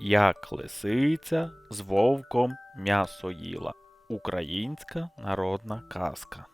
Як лисиця з вовком м'ясо їла. Українська народна казка.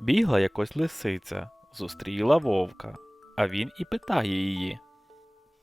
Бігла якось лисиця, зустріла вовка, а він і питає її.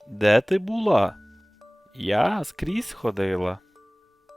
Де ти була? Я скрізь ходила.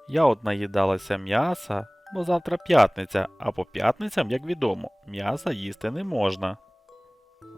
Я от наїдалася м'яса, бо завтра п'ятниця, а по п'ятницям, як відомо, м'яса їсти не можна.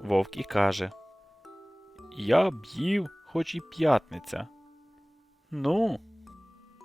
Вовк і каже: Я б їв, хоч і п'ятниця. Ну,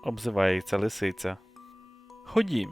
обзивається лисиця. Ходім,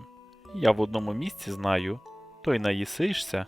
я в одному місці знаю, то й наїсишся.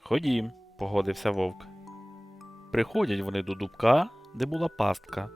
Ходім, погодився вовк. Приходять вони до дубка, де була пастка.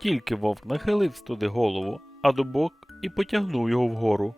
Тільки вовк нахилив туди голову, а дубок і потягнув його вгору.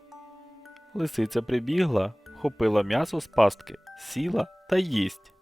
Лисиця прибігла, хопила м'ясо з пастки, сіла та їсть.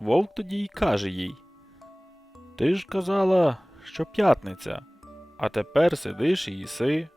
Вовк тоді й каже їй: Ти ж казала, що п'ятниця, а тепер сидиш і їси.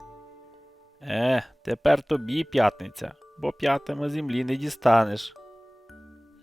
Е, тепер тобі п'ятниця, бо п'ятами землі не дістанеш.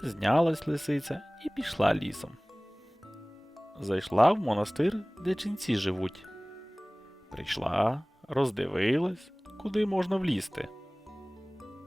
Знялась лисиця і пішла лісом. Зайшла в монастир, де ченці живуть. Прийшла, роздивилась, куди можна влізти.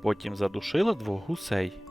Потім задушила двох гусей.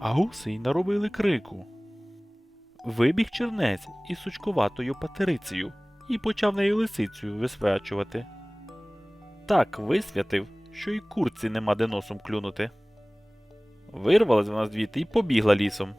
А гуси й наробили крику. Вибіг чернець із сучковатою патерицею і почав нею лисицею висвячувати. Так висвятив, що й курці нема де носом клюнути. Вирвалась вона звідти і побігла лісом.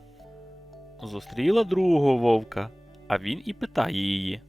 Зустріла другого вовка, а він і питає її.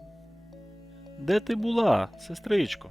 Де ти була, сестричко?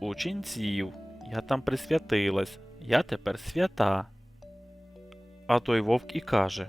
У ченців. Я там присвятилась, я тепер свята. А той вовк і каже: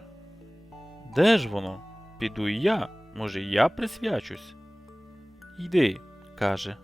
Де ж воно? Піду і я, може, я присвячусь. Йди, каже.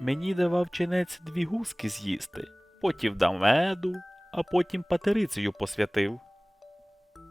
Мені давав чинець дві гуски з'їсти, потім дав меду, а потім патерицею посвятив.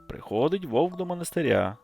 Приходить вовк до монастиря.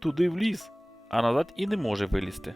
Туди в ліс, а назад і не може вилізти.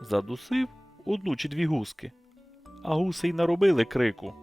Задусив одну чи дві гуски, а гуси й наробили крику.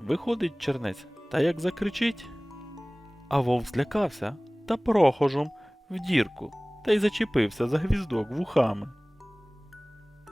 Виходить чернець, та як закричить. А вовк злякався та прохожом в дірку та й зачепився за гвіздок вухами.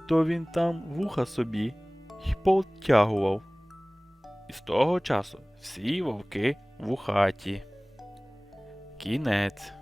То він там вуха собі й потягував. І з того часу всі вовки вухаті. Кінець.